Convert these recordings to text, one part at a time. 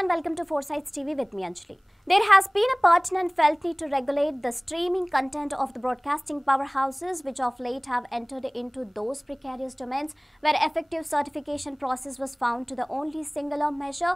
and welcome to 4Sides TV with me Anjali. There has been a pertinent felt need to regulate the streaming content of the broadcasting powerhouses which of late have entered into those precarious domains where effective certification process was found to the only singular measure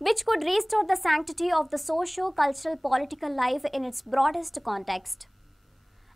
which could restore the sanctity of the socio-cultural political life in its broadest context.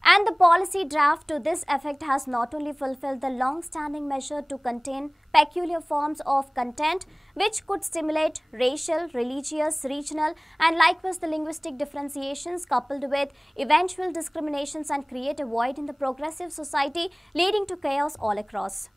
And the policy draft to this effect has not only fulfilled the long-standing measure to contain peculiar forms of content which could stimulate racial, religious, regional and likewise the linguistic differentiations coupled with eventual discriminations and create a void in the progressive society leading to chaos all across.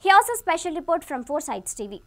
Here's a special report from 4Sides TV.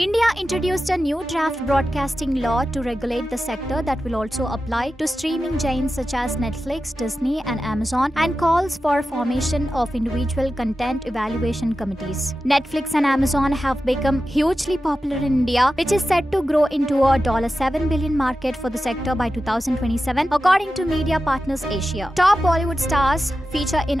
India introduced a new draft broadcasting law to regulate the sector that will also apply to streaming giants such as Netflix, Disney, and Amazon and calls for formation of individual content evaluation committees. Netflix and Amazon have become hugely popular in India, which is set to grow into a $7 billion market for the sector by 2027, according to Media Partners Asia. Top Bollywood stars feature in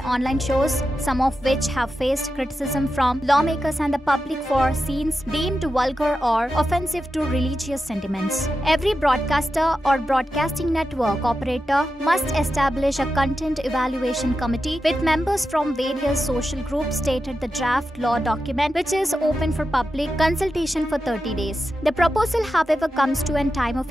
online shows, some of which have faced criticism from lawmakers and the public for scenes deemed vulgar or offensive to religious sentiments. Every broadcaster or broadcasting network operator must establish a content evaluation committee with members from various social groups stated the draft law document which is open for public consultation for 30 days. The proposal however comes to a time of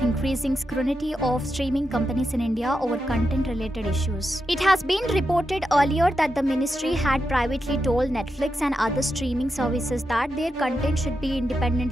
increasing scrutiny of streaming companies in India over content related issues. It has been reported earlier that the ministry had privately told Netflix and other streaming services that their content should be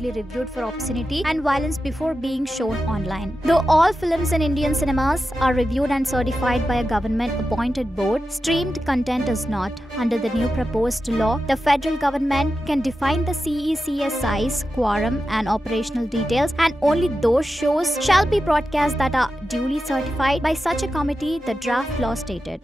reviewed for obscenity and violence before being shown online. Though all films in Indian cinemas are reviewed and certified by a government appointed board, streamed content is not. Under the new proposed law, the federal government can define the CECS size, quorum, and operational details, and only those shows shall be broadcast that are duly certified by such a committee, the draft law stated.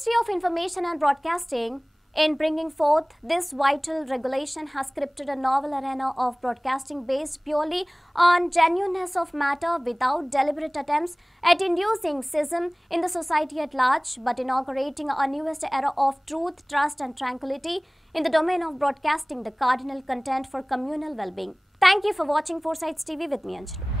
Ministry of Information and Broadcasting, in bringing forth this vital regulation, has scripted a novel arena of broadcasting based purely on genuineness of matter without deliberate attempts at inducing schism in the society at large, but inaugurating a newest era of truth, trust, and tranquility in the domain of broadcasting the cardinal content for communal well being. Thank you for watching 4Sides TV with me, Anjali.